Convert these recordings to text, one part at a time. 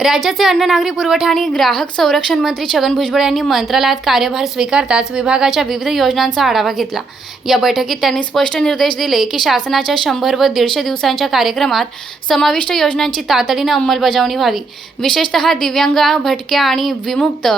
राज्याचे अन्न नागरी पुरवठा आणि ग्राहक संरक्षण मंत्री छगन भुजबळ यांनी मंत्रालयात कार्यभार स्वीकारताच विभागाच्या विविध योजनांचा आढावा घेतला. या बैठकीत त्यांनी स्पष्ट निर्देश दिले की शासनाच्या शंभर व दीडशे दिवसांच्या कार्यक्रमात समाविष्ट योजनांची तातडीनं अंमलबजावणी व्हावी. विशेषतः दिव्यांग भटक्या आणि विमुक्त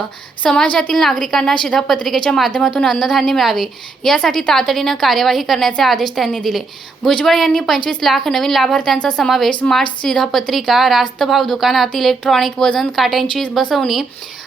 समाजातील नागरिकांना शिधापत्रिकेच्या माध्यमातून अन्नधान्य मिळावे. यासाठी तातडीनं कार्यवाही करण्याचे आदेश त्यांनी दिले. भुजबळ यांनी पंचवीस लाख नवीन लाभार्थ्यांचा समावेश स्मार्ट शिधापत्रिका रास्त भाव दुकानातील इलेक्ट्रॉनिक वजन काट्यांची बसवणी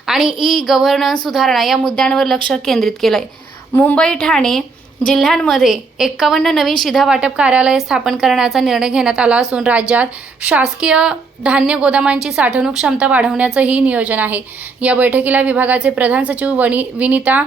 आणि ई गव्हर्नन्स सुधारणा या मुद्द्यांवर लक्ष केंद्रित केलंय. मुंबई ठाणे जिल्ह्यांमध्ये एक्कावन्न नवीन शिधा वाटप कार्यालय स्थापन करण्याचा निर्णय घेण्यात आला असून राज्यात शासकीय धान्य गोदामांची साठवणूक क्षमता वाढवण्याचंही नियोजन आहे. या बैठकीला विभागाचे प्रधान सचिव वनी विनिता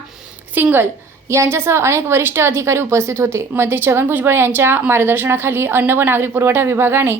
सिंगल यांच्यासह अनेक वरिष्ठ अधिकारी उपस्थित होते. मंत्री छगन भुजबळ यांच्या मार्गदर्शनाखाली अन्न व नागरी पुरवठा विभागाने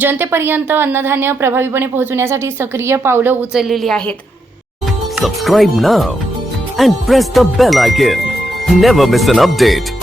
जनतेपर्यंत अन्नधान्य प्रभावीपणे पोहोचवण्यासाठी सक्रिय पावलं उचललेली आहेत. Subscribe now and press the bell icon never miss an update